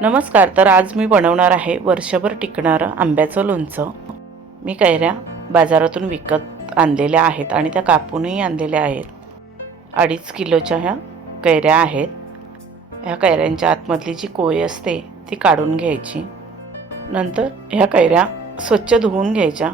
नमस्कार तर आज मी बनवणार आहे वर्षभर टिकणारं आंब्याचं लोणचं. मी कैऱ्या बाजारातून विकत आणलेल्या आहेत आणि त्या कापूनही आणलेल्या आहेत. अडीच किलोच्या ह्या कैऱ्या आहेत. ह्या कैऱ्यांच्या आतमधली जी कोय असते ती काढून घ्यायची. नंतर ह्या कैऱ्या स्वच्छ धुवून घ्यायच्या.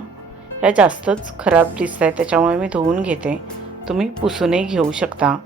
ह्या जास्तच खराब दिसत आहेत त्याच्यामुळे मी धुवून घेते. तुम्ही पुसूनही घेऊ शकता.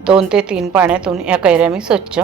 दोन ते तीन पाण्यातून या कैऱ्या मी स्वच्छ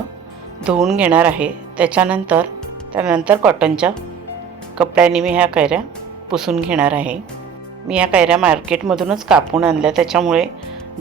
धुवून घेणार आहे. त्याच्यानंतर त्यानंतर कॉटनच्या कपड्याने मी ह्या कैऱ्या पुसून घेणार आहे. मी ह्या कैऱ्या मार्केटमधूनच कापून आणल्या. त्याच्यामुळे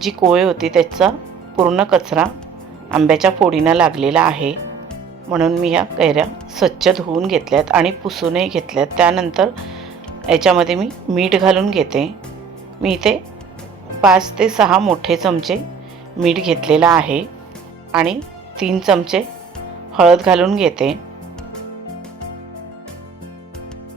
जी कोय होती त्याचा पूर्ण कचरा आंब्याच्या फोडीनं लागलेला आहे. म्हणून मी ह्या कैऱ्या स्वच्छ धुवून घेतल्यात आणि पुसूनही घेतल्यात. त्यानंतर याच्यामध्ये मी मीठ घालून घेते. मी इथे पाच ते सहा मोठे चमचे मीठ घेतलेलं आहे आणि तीन चमचे हळद घालून घेते.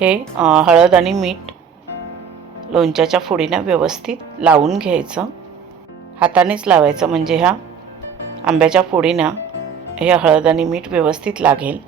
हे हळद आणि मीठ लोणच्याच्या फुडीनं व्यवस्थित लावून घ्यायचं. हातानेच लावायचं म्हणजे ह्या आंब्याच्या फोडीनं हे हळद आणि मीठ व्यवस्थित लागेल.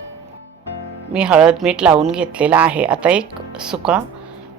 मी हळद मीठ लावून घेतलेला आहे. आता एक सुका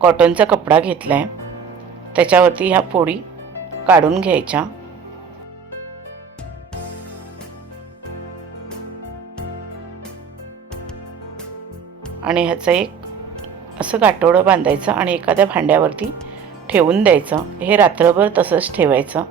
कॉटनचा कपडा घेतला आहे त्याच्यावरती ह्या फोडी काढून घ्यायच्या. आणि ह्याचं एक असं गाठोडं बांधायचं आणि एखाद्या भांड्यावरती ठेवून द्यायचं. हे रात्रभर तसंच ठेवायचं.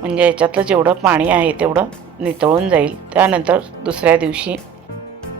म्हणजे याच्यातलं जेवढं पाणी आहे तेवढं नितळून जाईल. त्यानंतर दुसऱ्या दिवशी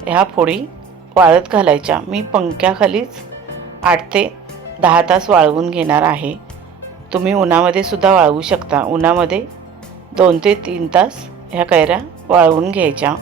ह्या फोडी वाळत घालायच्या. मी पंख्याखालीच आठ ते दहा तास वाळवून घेणार आहे. तुम्ही उन्हामध्ये सुद्धा वाळवू शकता. उन्हामध्ये दोन ते तीन तास ह्या कैऱ्या वाळवून घ्यायच्या.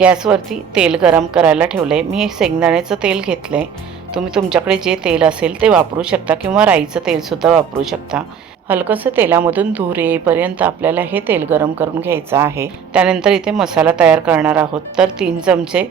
गॅसवरती तेल गरम करायला ठेवलं आहे मी हे शेंगदाण्याचं तेल घेतलं आहे तुम्ही तुमच्याकडे जे तेल असेल ते वापरू शकता किंवा राईचं तेलसुद्धा वापरू शकता. हलकंसं तेलामधून धूर येईपर्यंत आपल्याला हे तेल गरम करून घ्यायचं आहे. त्यानंतर इथे मसाला तयार करणार आहोत. तर तीन चमचे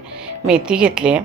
मेथी घेतली आहे.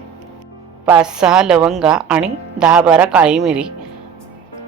पाच सहा लवंगा आणि दहा बारा काळी मिरी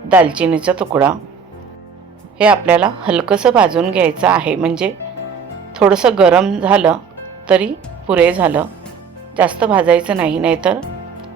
दालचिनीचा तुकडा. हे आपल्याला हलकंसं भाजून घ्यायचं आहे. म्हणजे थोडंसं गरम झालं तरी पुरे झालं. जास्त भाजायचं नाही नाहीतर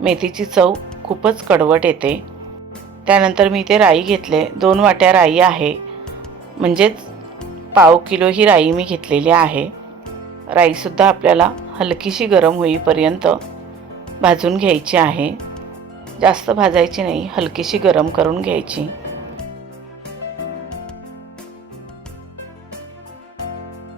मेथीची चव खूपच कडवट येते. त्यानंतर मी इथे राई घेतले. दोन वाट्या राई आहे. म्हणजेच पाव किलो ही राई मी घेतलेली आहे. राईसुद्धा आपल्याला हलकीशी गरम होईपर्यंत भाजून घ्यायची आहे. जास्त भाजायची नाही हलकीशी गरम करून घ्यायची.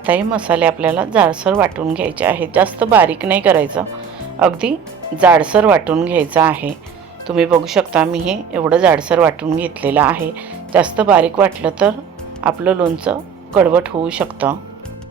आता हे मसाले आपल्याला जाडसर वाटून घ्यायचे आहेत. जास्त बारीक नाही करायचं. अगदी जाडसर वाटून घ्यायचं आहे. तुम्ही बघू शकता मी हे एवढं जाडसर वाटून घेतलेलं आहे. जास्त बारीक वाटलं तर आपलं लोणचं कडवट होऊ शकतं.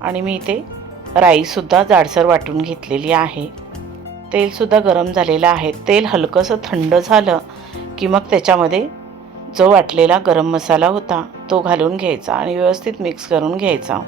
आणि मी इथे राईसुद्धा जाडसर वाटून घेतलेली आहे. तेलसुद्धा गरम झालेलं आहे. तेल हलकंसं थंड झालं की मग त्याच्यामध्ये जो वाटलेला गरम मसाला होता तो घालून घ्यायचा आणि व्यवस्थित मिक्स करून घ्यायचा.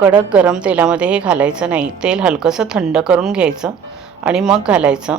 कडक गरम तेलामध्ये हे घालायचं नाही. तेल हलकंसं थंड करून घ्यायचं आणि मग घालायचं.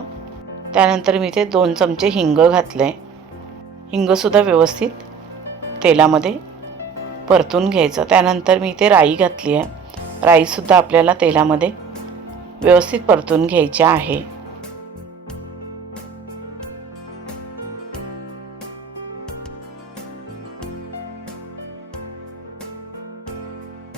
त्यानंतर मी ते दोन चमचे हिंग घातलं आहे हिंगसुद्धा व्यवस्थित तेलामध्ये परतून घ्यायचं. त्यानंतर मी ते राई घातली आहे राईसुद्धा आपल्याला तेलामध्ये व्यवस्थित परतून घ्यायची आहे.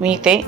मी इथे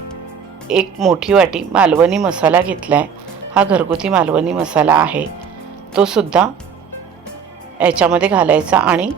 एक मोठी वाटी मालवणी मसाला घेतला आहे हा घरगुती मालवणी मसाला आहे. तो सुद्धा याच्यामध्ये घालायचा आणि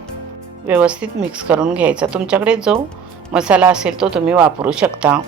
व्यवस्थित मिक्स करून घ्यायचा. तुमच्याकडे जो मसाला असेल तो तुम्ही वापरू शकता.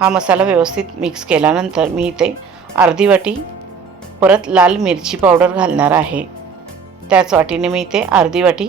हा मसाला व्यवस्थित मिक्स केल्यानंतर मी इथे अर्धी वाटी परत लाल मिरची पावडर घालणार आहे. त्याच वाटीने मी इथे अर्धी वाटी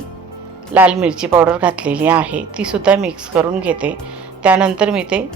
लाल मिरची पावडर घातलेली आहे. तीसुद्धा मिक्स करून घेते. त्यानंतर मी ते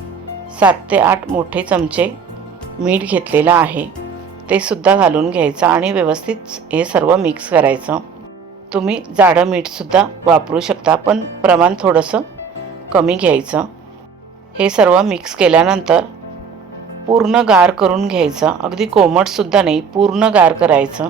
सात ते आठ मोठे चमचे मीठ घेतलेलं आहे. ते सुद्धा घालून घ्यायचं आणि व्यवस्थित हे सर्व मिक्स करायचं. तुम्ही जाडं मीठसुद्धा वापरू शकता पण प्रमाण थोडंसं कमी घ्यायचं. हे सर्व मिक्स केल्यानंतर पूर्ण गार करून घ्यायचं. अगदी कोमटसुद्धा नाही पूर्ण गार करायचं.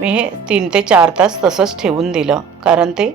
मी हे तीन ते चार तास तसंच ठेवून दिलं कारण ते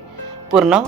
पूर्ण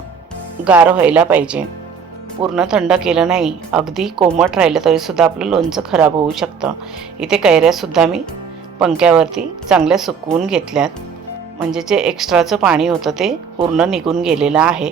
गार व्हायला पाहिजे. पूर्ण थंड केलं नाही. अगदी कोमट राहिलं तरीसुद्धा आपलं लोणचं खराब होऊ शकतं. इथे कैऱ्यासुद्धा मी पंख्यावरती चांगल्या सुकवून घेतल्यात. म्हणजे जे एक्स्ट्राचं पाणी होतं ते पूर्ण निघून गेलेलं आहे.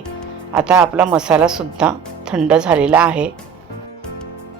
आता आपला मसालासुद्धा थंड झालेला आहे.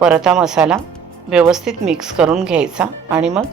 परत हा मसाला व्यवस्थित मिक्स करून घ्यायचा आणि मग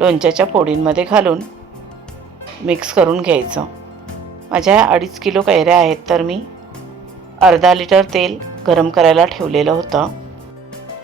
लोणच्याच्या पोडींमध्ये घालून मिक्स करून घ्यायचं. माझ्या अडीच किलो कैऱ्या आहेत तर मी अर्धा लिटर तेल गरम करायला ठेवलेलं होतं.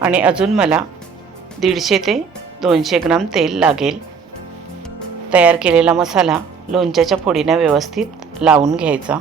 आणि अजून मला दीडशे ते दोनशे ग्राम तेल लागेल. तयार केलेला मसाला लोणच्याच्या फोडीनं व्यवस्थित लावून घ्यायचा.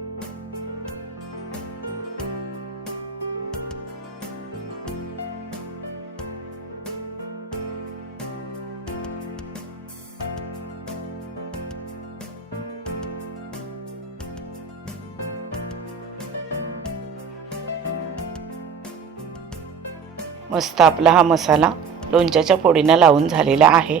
मस्त आपला हा मसाला लोणच्याच्या फोडीनं लावून झालेला आहे.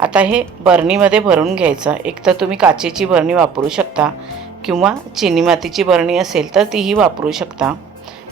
आता हे बरणीमध्ये भरून घ्यायचं. एक तर तुम्ही काचेची बरणी वापरू शकता किंवा चिनी मातीची बरणी असेल तर तीही वापरू शकता.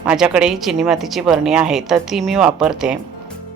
माझ्याकडे ही चिनी मातीची बरणी आहे तर ती मी वापरते.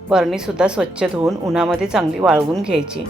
बरणीसुद्धा स्वच्छ धुवून उन्हामध्ये चांगली वाळवून घ्यायची.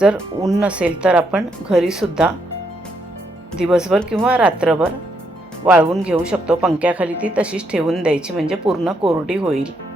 जर ऊन नसेल तर आपण घरीसुद्धा दिवसभर किंवा रात्रभर वाळवून घेऊ शकतो. पंख्याखाली ती तशीच ठेवून द्यायची. म्हणजे पूर्ण कोरडी होईल.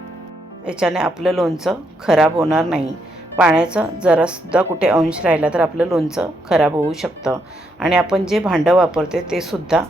याच्याने आपलं लोणचं खराब होणार नाही. पाण्याचं जरासुद्धा कुठे अंश राहिला तर आपलं लोणचं खराब होऊ शकतं. आणि आपण जे भांडं वापरते ते सुद्धा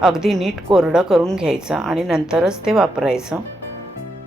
अगदी नीट कोरडं करून घ्यायचं आणि नंतरच ते वापरायचं.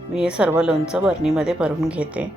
मी हे सर्व लोणचं बरणीमध्ये भरून घेते.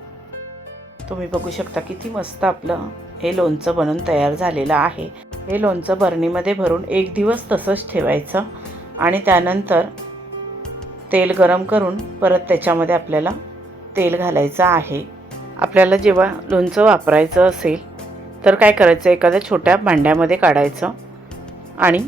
तुम्ही बघू शकता किती मस्त आपलं हे लोणचं बनून तयार झालेलं आहे. हे लोणचं बरणीमध्ये भरून एक दिवस तसंच ठेवायचं आणि त्यानंतर तेल गरम करून परत त्याच्यामध्ये आपल्याला तेल घालायचं आहे. आपल्याला जेव्हा लोणचं वापरायचं असेल तर काय करायचं? एखाद्या छोट्या भांड्यामध्ये काढायचं आणि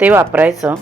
ते वापरायचं.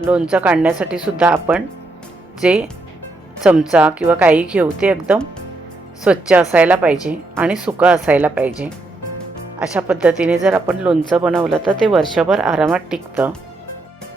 लोणचं काढण्यासाठी सुद्धा आपण जे चमचा किंवा काही घेऊ ते एकदम स्वच्छ असायला पाहिजे आणि सुकं असायला पाहिजे. अशा पद्धतीने जर आपण लोणचं बनवलं तर ते वर्षभर आरामात टिकतं.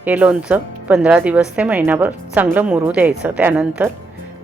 हे लोणचं पंधरा दिवस ते महिनाभर चांगलं मुरू द्यायचं त्यानंतर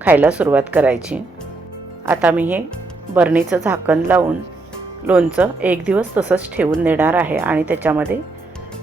खायला सुरुवात करायची. आता मी हे बरणीचं झाकण लावून लोणचं एक दिवस तसंच ठेवून देणार आहे आणि त्याच्यामध्ये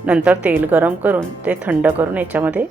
नंतर तेल गरम करून ते थंड करून याच्यामध्ये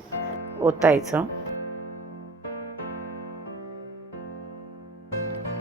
ओतायचं.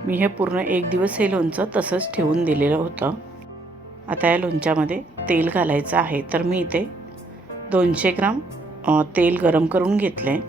मी हे पूर्ण एक दिवस हे लोणचं तसंच ठेवून दिलेलं होतं. आता या लोणच्यामध्ये तेल घालायचं आहे तर मी इथे दोनशे ग्राम तेल गरम करून घेतलं आहे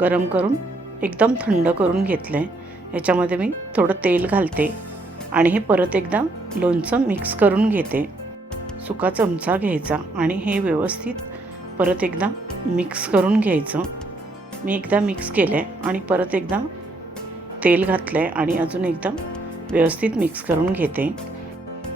गरम करून एकदम थंड करून घेतलं आहे याच्यामध्ये मी थोडं तेल घालते आणि हे परत एकदा लोणचं मिक्स करून घेते. सुका चमचा घ्यायचा आणि हे व्यवस्थित परत एकदा मिक्स करून घ्यायचं. मी एकदा मिक्स केलं आहे आणि परत एकदा तेल घातलं आहे आणि अजून एकदा व्यवस्थित मिक्स करून घेते.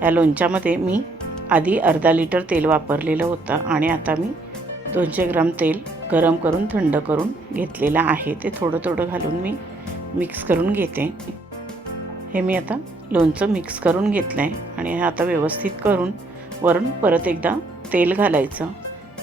या लोणच्यामध्ये मी आधी अर्धा लिटर तेल वापरलेलं होतं आणि आता मी दोनशे ग्राम तेल गरम करून थंड करून घेतलेलं आहे. ते थोडं थोडं घालून मी मिक्स करून घेते. हे मी आता लोणचं मिक्स करून घेतलं आहे आणि हे आता व्यवस्थित करून वरून परत एकदा तेल घालायचं.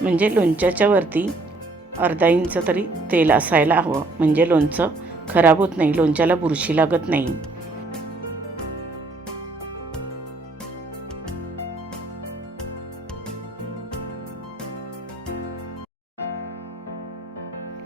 म्हणजे लोणच्याच्या वरती अर्धा इंच तरी तेल असायला हवं. म्हणजे लोणचं खराब होत नाही लोणच्याला बुरशी लागत नाही.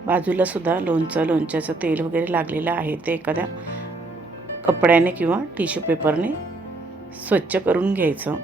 बाजूला सुद्धा लोणचं लोणच्याचं तेल वगैरे लागलेलं आहे. ते एखाद्या कपड्याने किंवा टिश्यू पेपरने स्वच्छ करून घ्यायचं.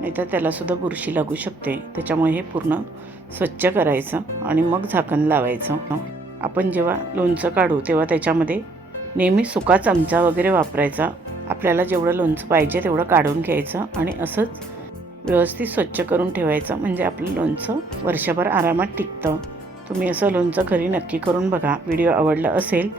नाहीतर त्यालासुद्धा बुरशी लागू शकते. त्याच्यामुळे हे पूर्ण स्वच्छ करायचं आणि मग झाकण लावायचं. आपण जेव्हा लोणचं काढू तेव्हा त्याच्यामध्ये नेहमी सुका चमचा वगैरे वापरायचा. आपल्याला जेवढं लोणचं पाहिजे तेवढं काढून घ्यायचं आणि असंच व्यवस्थित स्वच्छ करून ठेवायचं. म्हणजे आपलं लोणचं वर्षभर आरामात टिकतं. तुम्ही असं लोणचं घरी नक्की करून बघा. व्हिडिओ आवडला असेल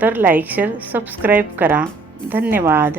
तर लाईक शेअर सबस्क्राईब करा. धन्यवाद.